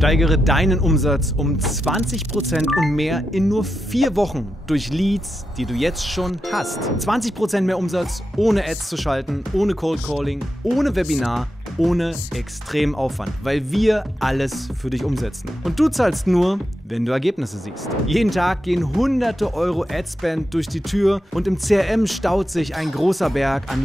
Steigere deinen Umsatz um 20% und mehr in nur vier Wochen durch Leads, die du jetzt schon hast. 20% mehr Umsatz ohne Ads zu schalten, ohne Cold Calling, ohne Webinar ohne extrem Aufwand, weil wir alles für dich umsetzen. Und du zahlst nur, wenn du Ergebnisse siehst. Jeden Tag gehen hunderte Euro Adspend durch die Tür und im CRM staut sich ein großer Berg an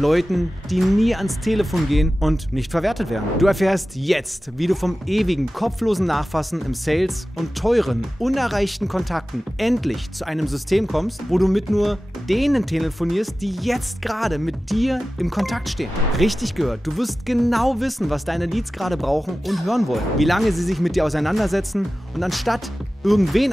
Leuten, die nie ans Telefon gehen und nicht verwertet werden. Du erfährst jetzt, wie du vom ewigen kopflosen Nachfassen im Sales und teuren, unerreichten Kontakten endlich zu einem System kommst, wo du mit nur denen telefonierst, die jetzt gerade mit dir im Kontakt stehen. Richtig gehört, du wirst genau wissen, was deine Leads gerade brauchen und hören wollen, wie lange sie sich mit dir auseinandersetzen und anstatt irgendwen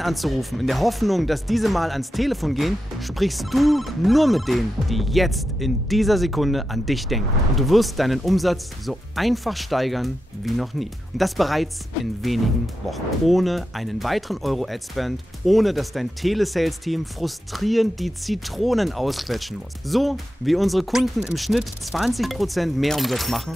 anzurufen, in der Hoffnung, dass diese mal ans Telefon gehen, sprichst du nur mit denen, die jetzt in dieser Sekunde an dich denken. Und du wirst deinen Umsatz so einfach steigern wie noch nie. Und das bereits in wenigen Wochen. Ohne einen weiteren Euro Adspend, ohne dass dein Telesales-Team frustrierend die Zitronen ausquetschen muss. So wie unsere Kunden im Schnitt 20% mehr Umsatz machen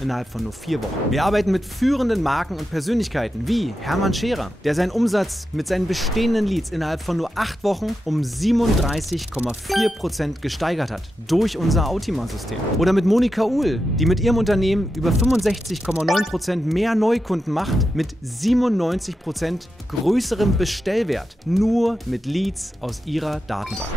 innerhalb von nur vier Wochen. Wir arbeiten mit führenden Marken und Persönlichkeiten wie Hermann Scherer, der seinen Umsatz mit seinen bestehenden Leads innerhalb von nur 8 Wochen um 37,4% gesteigert hat durch unser Autima-System. Oder mit Monika Uhl, die mit ihrem Unternehmen über 65,9% mehr Neukunden macht mit 97% größerem Bestellwert, nur mit Leads aus ihrer Datenbank.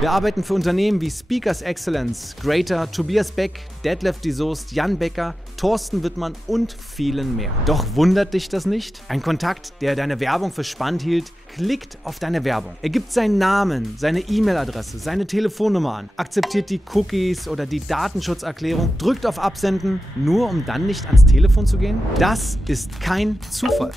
Wir arbeiten für Unternehmen wie Speakers Excellence, Greater, Tobias Beck, Detlef die Soest, Jan Becker, Thorsten Wittmann und vielen mehr. Doch wundert dich das nicht? Ein Kontakt, der deine Werbung für spannend hielt, klickt auf deine Werbung. Er gibt seinen Namen, seine E-Mail-Adresse, seine Telefonnummer an, akzeptiert die Cookies oder die Datenschutzerklärung, drückt auf Absenden, nur um dann nicht ans Telefon zu gehen? Das ist kein Zufall.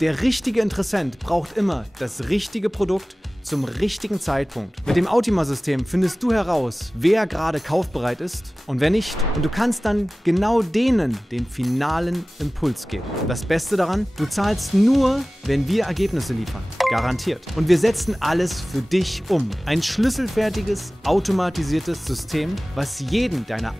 Der richtige Interessent braucht immer das richtige Produkt zum richtigen Zeitpunkt. Mit dem Autima-System findest du heraus, wer gerade kaufbereit ist und wer nicht. Und du kannst dann genau denen den finalen Impuls geben. Das Beste daran, du zahlst nur, wenn wir Ergebnisse liefern. Garantiert. Und wir setzen alles für dich um. Ein schlüsselfertiges, automatisiertes System, was jeden deiner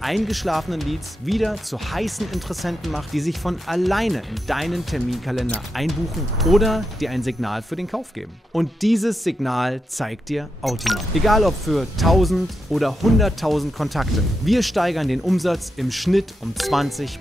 eingeschlafenen Leads wieder zu heißen Interessenten macht, die sich von alleine in deinen Terminkalender einbuchen oder dir ein Signal für den Kauf geben. Und dieses Signal Signal zeigt dir Autima. Egal ob für 1000 oder 100.000 Kontakte. Wir steigern den Umsatz im Schnitt um 20%.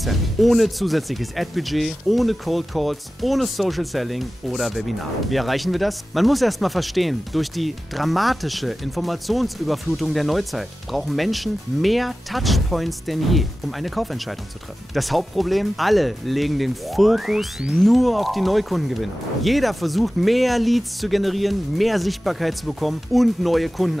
Ohne zusätzliches Ad-Budget, ohne Cold Calls, ohne Social Selling oder Webinar. Wie erreichen wir das? Man muss erst mal verstehen, durch die dramatische Informationsüberflutung der Neuzeit brauchen Menschen mehr Touchpoints denn je, um eine Kaufentscheidung zu treffen. Das Hauptproblem? Alle legen den Fokus nur auf die Neukundengewinnung. Jeder versucht mehr Leads zu generieren, mehr Sichtbarkeit zu bekommen und neue Kunden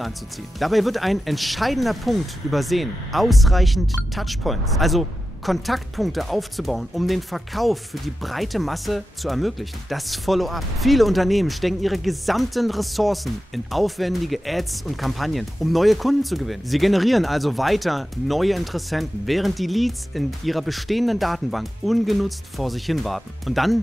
anzuziehen. Dabei wird ein entscheidender Punkt übersehen. Ausreichend Touchpoints. Also Kontaktpunkte aufzubauen, um den Verkauf für die breite Masse zu ermöglichen. Das Follow-up. Viele Unternehmen stecken ihre gesamten Ressourcen in aufwendige Ads und Kampagnen, um neue Kunden zu gewinnen. Sie generieren also weiter neue Interessenten, während die Leads in ihrer bestehenden Datenbank ungenutzt vor sich hin warten. Und dann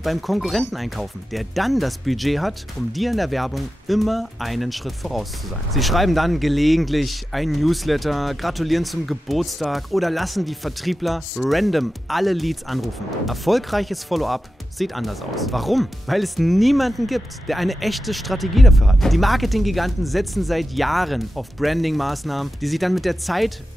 beim Konkurrenten einkaufen, der dann das Budget hat, um dir in der Werbung immer einen Schritt voraus zu sein. Sie schreiben dann gelegentlich ein Newsletter, gratulieren zum Geburtstag oder lassen die Vertriebler random alle Leads anrufen. Erfolgreiches Follow-up sieht anders aus. Warum? Weil es niemanden gibt, der eine echte Strategie dafür hat. Die Marketinggiganten setzen seit Jahren auf Branding-Maßnahmen, die sich dann mit der Zeit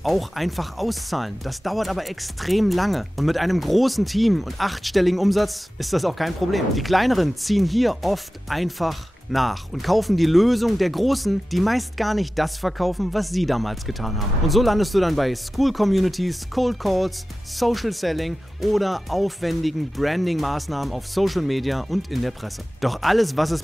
auch einfach auszahlen. Das dauert aber extrem lange. Und mit einem großen Team und achtstelligen Umsatz ist das auch kein Problem. Die kleineren ziehen hier oft einfach nach und kaufen die Lösung der Großen, die meist gar nicht das verkaufen, was sie damals getan haben. Und so landest du dann bei School Communities, Cold Calls, Social Selling oder aufwendigen Branding-Maßnahmen auf Social Media und in der Presse. Doch alles, was es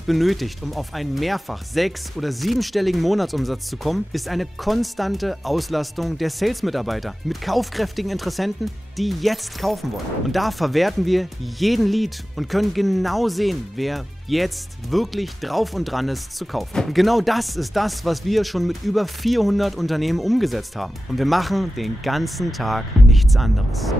benötigt, um auf einen mehrfach sechs- oder siebenstelligen Monatsumsatz zu kommen, ist eine konstante Auslastung der Sales-Mitarbeiter mit kaufkräftigen Interessenten, die jetzt kaufen wollen. Und da verwerten wir jeden Lead und können genau sehen, wer jetzt wirklich drauf und dran ist zu kaufen. Und genau das ist das, was wir schon mit über 400 Unternehmen umgesetzt haben. Und wir machen den ganzen Tag nichts anderes.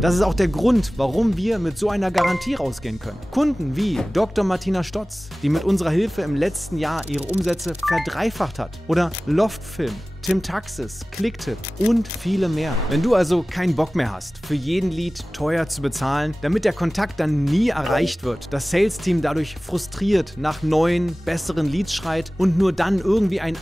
Das ist auch der Grund, warum wir mit so einer Garantie rausgehen können. Kunden wie Dr. Martina Stotz, die mit unserer Hilfe im letzten Jahr ihre Umsätze verdreifacht hat, oder Loftfilm, Tim Taxis, Clicktip und viele mehr. Wenn du also keinen Bock mehr hast, für jeden Lead teuer zu bezahlen, damit der Kontakt dann nie erreicht wird, das Sales-Team dadurch frustriert nach neuen, besseren Leads schreit und nur dann irgendwie einen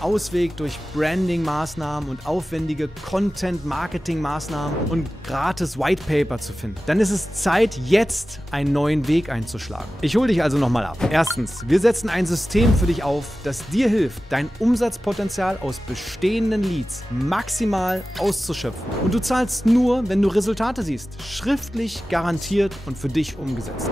Ausweg durch Branding-Maßnahmen und aufwendige Content-Marketing-Maßnahmen und gratis White Paper zu finden, dann ist es Zeit, jetzt einen neuen Weg einzuschlagen. Ich hole dich also nochmal ab. Erstens, wir setzen ein System für dich auf, das dir hilft, dein Umsatzpotenzial aus bestehenden Leads maximal auszuschöpfen. Und du zahlst nur, wenn du Resultate siehst. Schriftlich garantiert und für dich umgesetzt.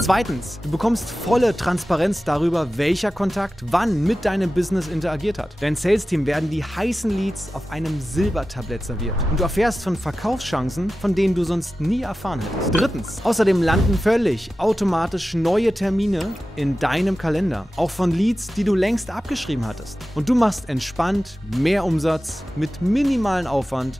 Zweitens, du bekommst volle Transparenz darüber, welcher Kontakt wann mit deinem Business interagiert hat. Dein Sales-Team werden die heißen Leads auf einem Silbertablett serviert. Und du erfährst von Verkaufschancen, von denen du sonst nie erfahren hättest. Drittens, außerdem landen völlig automatisch neue Termine in deinem Kalender. Auch von Leads, die du längst abgeschrieben hattest. Und du machst entspannt mehr Umsatz mit minimalen Aufwand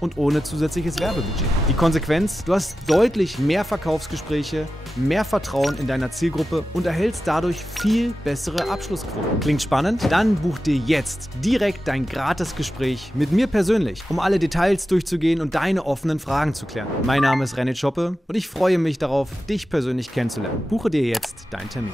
und ohne zusätzliches Werbebudget. Die Konsequenz, du hast deutlich mehr Verkaufsgespräche, mehr Vertrauen in deiner Zielgruppe und erhältst dadurch viel bessere Abschlussquoten. Klingt spannend? Dann buch dir jetzt direkt dein Gratisgespräch mit mir persönlich, um alle Details durchzugehen und deine offenen Fragen zu klären. Mein Name ist René Schoppe und ich freue mich darauf, dich persönlich kennenzulernen. Buche dir jetzt deinen Termin.